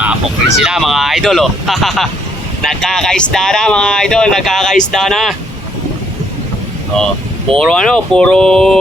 Tapok rin sila mga idol oh. nagkakaisda na mga idol, nagkakaisda na. Oh, puro ano, puro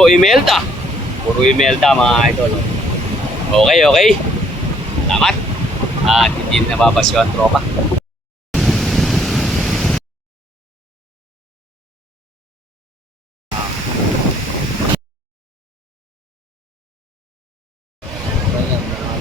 imelda. Puro imelda mga idol. Okay, okay. Salamat. At hindi na nababasyo ang tropa.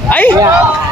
Ay!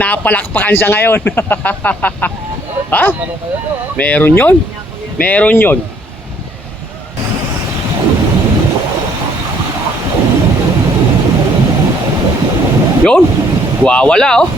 Napalakpakan siya ngayon. ha? Meron yon? Meron yon. Yun. Wawala oh.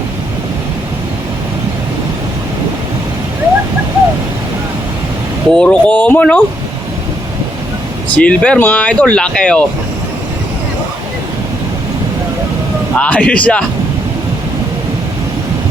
Puro common oh. Silver mga idol, laki oh. Ayos siya.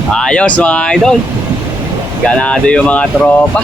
Ayos mga idol. Ganado yung mga tropa.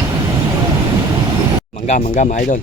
Mangga, mangga mga idol.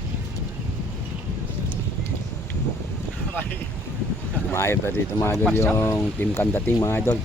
Umayos pa dito mga idol yung team kandating mga idol.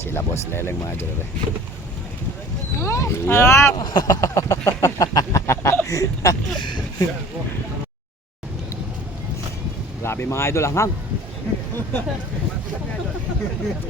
Sila boss leleng mga idol. eh. Ayun. Grabe mga idol ang hang.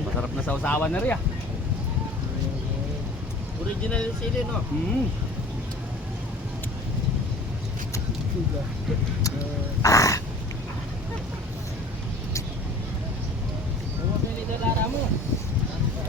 Masarap na sa usawan na rin ah. Original yung sili, no? Mm. Ah,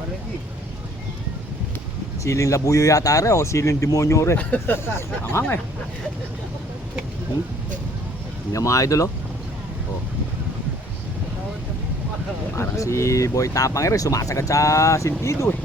Ano siling labuyo yata rin o siling demonyo rin. Ang hang eh. Hmm? Yung mga idol oh. oh. Parang si Boy Tapang rin sumasagad sa sintido eh.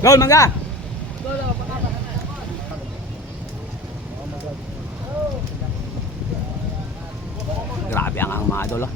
Gol, mangga! Grabe ang ang mga idol oh.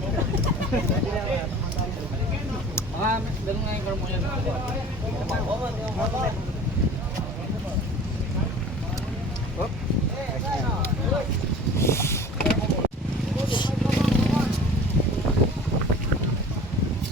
Mga, ganun nga yung karmo yan.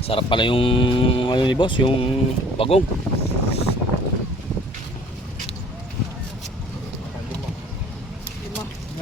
Sarap pala yung ano ni boss, yung bagong.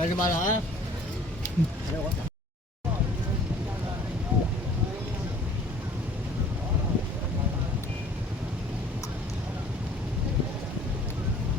Medyo malaki.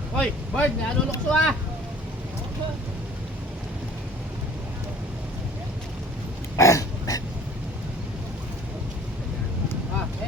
Hoy, Bird, may ano lukso ah!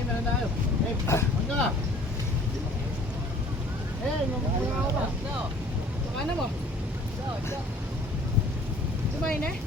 Meron tayo. Eh, ka? Eh, mamamaya ako ba? Ano mo? Kumain eh?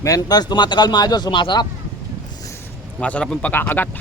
Mentors, tumatagal mga idol, sumasarap. Masarap yung pagkakagat.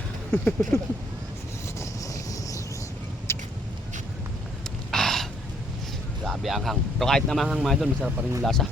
ah, grabe ang hang. Pero kahit naman hang mga idol, masarap pa rin yung lasa.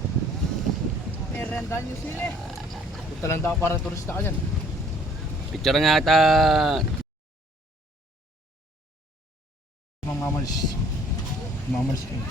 Merenda nyo sila eh. Punta lang daw para turista ka dyan. Picture nga ata. Mamamalis. Mamamalis kayo.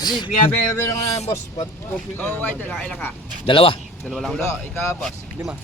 Hindi, biyabe-yabe lang nga boss. Ba't coffee ka? Oh, white lang, ilan ka? Dalawa. Dalawa lang Ulo, ikaw boss. Lima.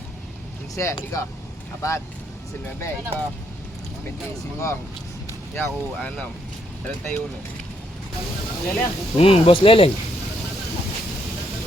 Kinse, ikaw. Apat. Silvebe, ikaw. Pentisingo. Ya, ako, ano, 31. Hmm, boss Leleng.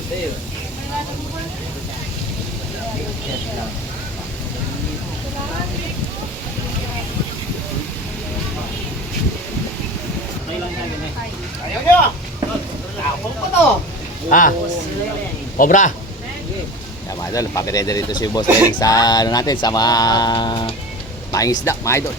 Ayaw nyo! Tapong pa to! Ah, Cobra. Yan mga idol, papireda rito si boss Leleng sa ano natin, sa mga maing isda, mga idol.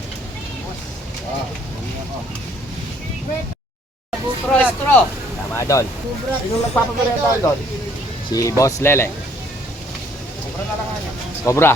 Stro, stro! Yan mga idol. Sino nagpapapareta doon? Si boss Leleng. Cobra.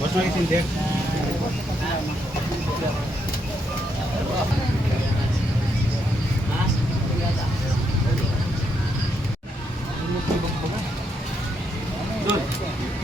Boss mo itindi.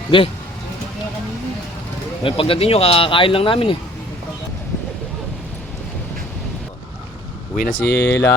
Okay. May pagdating nyo, kakakain lang namin eh. Uwi na sila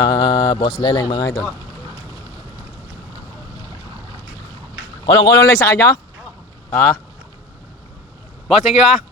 Boss Leleng mga idol. Kolong-kolong lang sa kanya? Ha? Boss, thank you ah.